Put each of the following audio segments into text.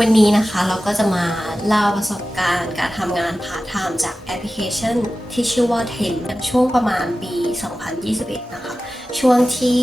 วันนี้นะคะเราก็จะมาเล่าประสบการณ์การทำงานพาร์ทไทม์จากแอปพลิเคชันที่ชื่อว่า Ten ช่วงประมาณปี 2021 นะคะ ช่วงที่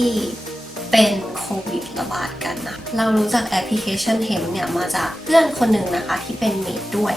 เป็นโควิดระบาดกันนะ เรารู้จักแอปพลิเคชัน Ten เนี่ยมาจากเพื่อนคนหนึ่งนะคะที่เป็นเมดด้วย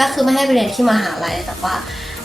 ก็คือไม่ให้ไปเรียนที่มหาลัยแต่ว่า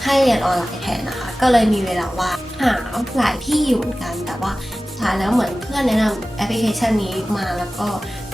ให้เรียนออนไลน์แทนนะคะ ก็เลยมีเวลาว่างหาหลายที่อยู่เหมือนกันแต่ว่า ท้ายแล้วเหมือนเพื่อนแนะนำแอปพลิเคชันนี้มาแล้วก็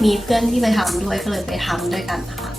มีเพื่อนที่ไปทำด้วยก็เลยไปทำด้วยกันนะคะ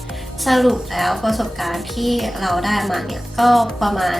สรุปแล้วประสบการณ์ที่เราได้มาเนี่ยก็ประมาณ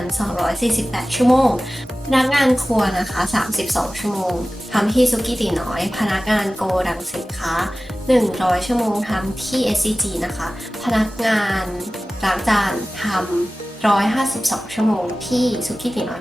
248 ชั่วโมง พนักงานครัวนะคะ 32 ชั่วโมงทำที่ซุกี้ตีน้อย พนักงานโกดังสินค้า 100 ชั่วโมงทำที่ SCG นะคะ พนักงานล้างจานทำ152 ชั่วโมงที่ซุกี้ตีน้อย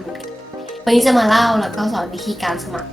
วันนี้จะมาเล่าแล้วก็สอนวิธีการสมัคร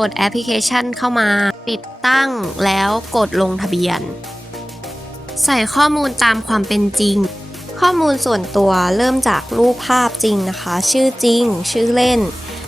กดแอปพลิเคชันเข้ามา ติดตั้งแล้วกดลงทะเบียน ใส่ข้อมูลตามความเป็นจริง ข้อมูลส่วนตัวเริ่มจากรูปภาพจริงนะคะ ชื่อจริง ชื่อเล่น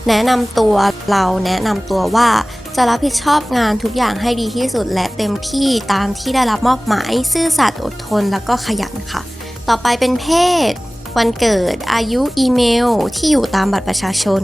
แนะนำตัวเราแนะนำตัวว่าจะรับผิดชอบงานทุกอย่างให้ดีที่สุดและเต็มที่ตามที่ได้รับมอบหมาย ซื่อสัตย์อดทนแล้วก็ขยันค่ะ ต่อไปเป็นเพศ วันเกิด อายุ อีเมล ที่อยู่ตามบัตรประชาชน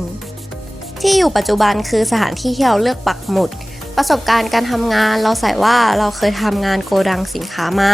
ที่อยู่ปัจจุบันคือสถานที่ที่เราเลือกปักหมุด ประสบการณ์การทำงานเราใส่ว่าเราเคยทำงานโกดังสินค้ามา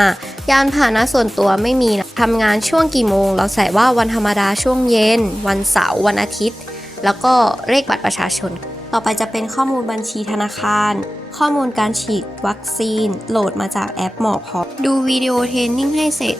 ยานพาหนะส่วนตัวไม่มีนะทำงานช่วงกี่โมง เราใส่ว่าวันธรรมดาช่วงเย็น วันเสาร์วันอาทิตย์ แล้วก็เลขบัตรประชาชน ต่อไปจะเป็นข้อมูลบัญชีธนาคาร ข้อมูลการฉีดวัคซีน โหลดมาจากแอปหมอพร้อมดูวิดีโอเทรนนิ่งให้เสร็จ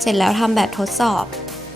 เสร็จแล้วทำแบบทดสอบ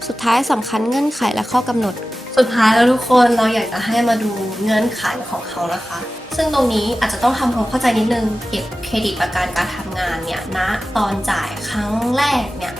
สุดท้ายสำคัญเงื่อนไขและข้อกำหนด สุดท้ายแล้วทุกคนเราอยากจะให้มาดูเงื่อนไขของเขานะคะ ซึ่งตรงนี้อาจจะต้องทำความเข้าใจนิดนึงเก็บเครดิตประกันการทำงานเนี่ยณตอนจ่ายครั้งแรกเนี่ย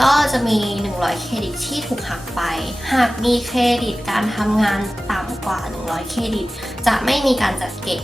ก็จะมี 100 เครดิตที่ถูกหักไป หากมีเครดิตการทำงานต่ำกว่า 100 เครดิต จะไม่มีการจัดเก็บ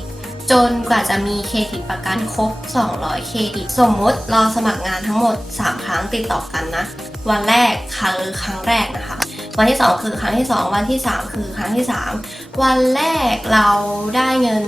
จนกว่าจะมีเครดิตประกันครบ 200 เครดิต สมมติเราสมัครงานทั้งหมด 3 ครั้งติดต่อกันนะ วันแรกครั้งครั้งแรกนะคะ วันที่ 2 คือครั้งที่ 2 วันที่ 3 คือครั้งที่ 3 วันแรกเราได้เงิน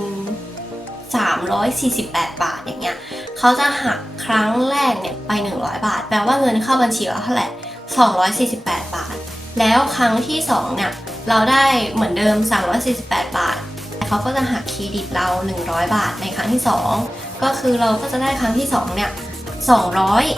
348 บาทอย่างเงี้ยเขาจะหักครั้งแรกเนี่ยไป 100 บาท แปลว่าเงินเข้าบัญชีเราเท่าไหร่248 บาท แล้วครั้งที่2เนี่ยเราได้เหมือนเดิม 348 บาทแต่เขาก็จะหักเครดิตเรา 100 บาทในครั้งที่ 2 ก็คือเราก็จะได้ครั้งที่2เนี่ย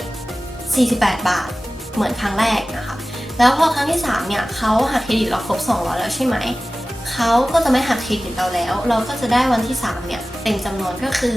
248 บาท เหมือนครั้งแรกนะคะ แล้วพอครั้งที่3เนี่ยเขาหักเครดิตเราครบ 200 แล้วใช่ไหม เขาก็จะไม่หักเครดิตเราแล้ว เราก็จะได้วันที่3เนี่ยเต็มจำนวนก็คือ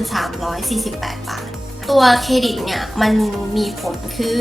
348 บาท ตัวเครดิตเนี่ยมันมีผลคือ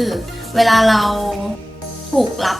เวลาเราถูกรับ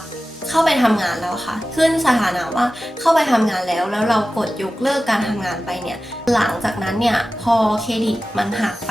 เข้าไปทำงานแล้วค่ะ ขึ้นสถานะว่าเข้าไปทำงานแล้ว แล้วเรากดยกเลิกการทำงานไปเนี่ย หลังจากนั้นเนี่ยพอเครดิตมันหักไป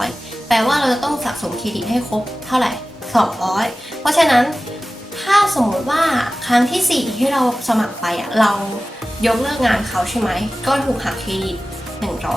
100 แปลว่าเราจะต้องสะสมเครดิตให้ครบเท่าไหร่ 200 เพราะฉะนั้น ถ้าสมมติว่าครั้งที่ 4 ที่เราสมัครไปอะเรายกเลิกงานเขาใช่ไหม ก็ถูกหักเครดิต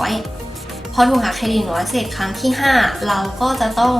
100 พอถูกหักเครดิต100เสร็จครั้งที่ 5 เราก็จะต้อง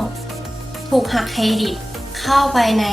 ถูกหักเครดิตเข้าไปใน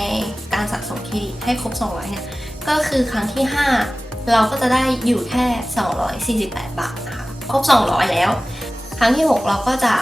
การสะสมเครดิตให้ครบ 200 เนี่ย ก็คือครั้งที่ 5 เราก็จะได้อยู่แค่ 248 บาทนะคะ ครบ 200 แล้ว ครั้งที่ 6 เราก็จะ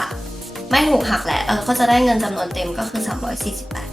ไม่ถูกหักแหละเออก็จะได้เงินจำนวนเต็มก็คือ 348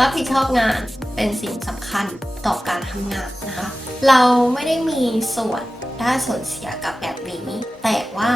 รับผิดชอบงานเป็นสิ่งสำคัญต่อการทำงานนะคะ เราไม่ได้มีส่วนได้ส่วนเสียกับแบบนี้ แต่ว่า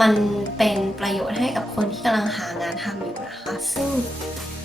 มันเป็นประโยชน์ให้กับคนที่กำลังหางานทำอยู่นะคะ ซึ่ง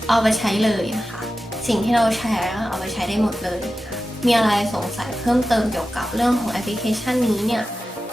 เอาไปใช้เลยนะคะ สิ่งที่เราแชร์เอาไปใช้ได้หมดเลยค่ะมีอะไรสงสัยเพิ่มเติมเกี่ยวกับเรื่องของแอปพลิเคชันนี้เนี่ย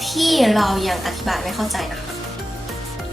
ที่เรายังอธิบายไม่เข้าใจนะคะ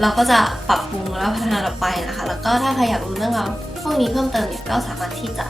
เราก็จะปรับปรุงแล้วพัฒนาต่อไปนะคะ แล้วก็ถ้าใครอยากรู้เรื่องเรา พวกนี้เพิ่มเติมเนี่ยก็สามารถที่จะ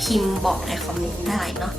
พิมพ์บอกในคอมเมนต์ได้เนาะ